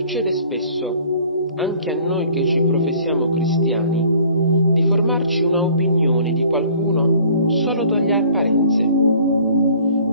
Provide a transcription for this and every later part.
succede spesso, anche a noi che ci professiamo cristiani, di formarci una opinione di qualcuno solo dalle apparenze.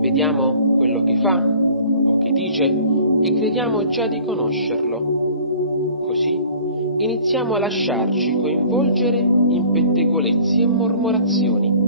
Vediamo quello che fa o che dice e crediamo già di conoscerlo. Così iniziamo a lasciarci coinvolgere in pettegolezzi e mormorazioni.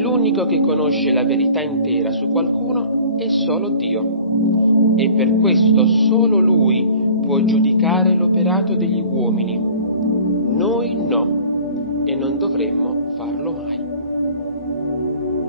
L'unico che conosce la verità intera su qualcuno è solo Dio, e per questo solo Lui può giudicare l'operato degli uomini. Noi no, e non dovremmo farlo mai.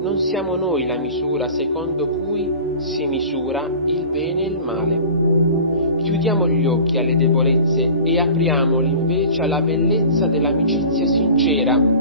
Non siamo noi la misura secondo cui si misura il bene e il male. Chiudiamo gli occhi alle debolezze e apriamoli invece alla bellezza dell'amicizia sincera,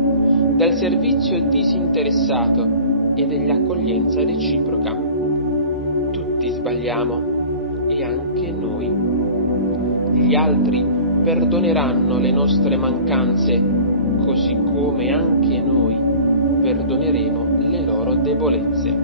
del servizio disinteressato e dell'accoglienza reciproca. Tutti sbagliamo e anche noi. Gli altri perdoneranno le nostre mancanze, così come anche noi perdoneremo le loro debolezze.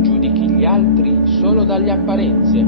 Giudichi gli altri solo dalle apparenze.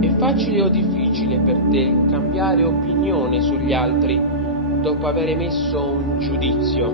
È facile o difficile per te cambiare opinione sugli altri dopo aver emesso un giudizio?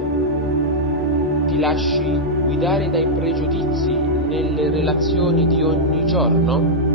Ti lasci guidare dai pregiudizi nelle relazioni di ogni giorno?